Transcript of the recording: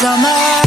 summer.